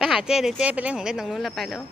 ไปหาเจ้เลยเจ้ไปเล่นของเล่นตรงนู้นเราไปแล้ว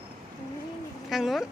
ทางนู้น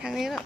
ทางนี้แล้ว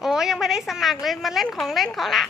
โอ้ยังไม่ได้สมัครเลยมาเล่นของเล่นเขาละ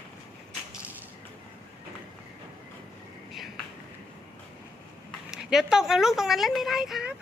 เดี๋ยวตกนะลูกตรงนั้นเล่นไม่ได้ครับ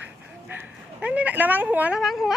เล่นไม่ได้ระวังหัวระวังหัว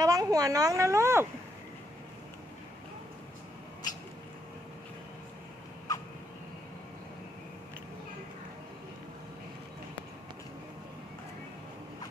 ระวังหัวน้องนะลูก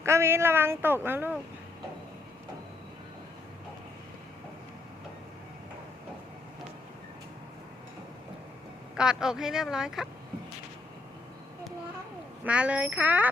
กวินระวังตกนะลูก กอดอกให้เรียบร้อยครับ มาเลยครับ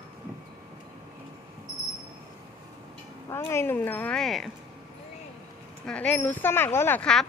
ว่าไงหนุ่มน้อย มาเล่นนุสมัครแล้วเหรอครับ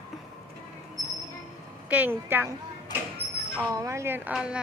เก่งจัง อ๋อ มาเรียนออนไล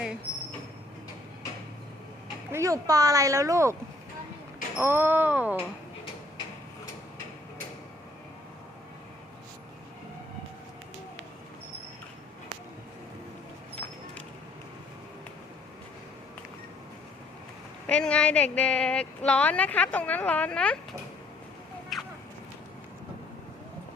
น์หนูอยู่ปออะไรแล้วลูก โอ้เป็นไงเด็กๆ ร้อนนะครับตรงนั้นร้อนนะ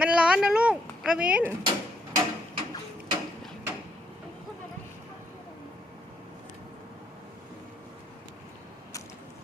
มันร้อนนะลูกกระวิน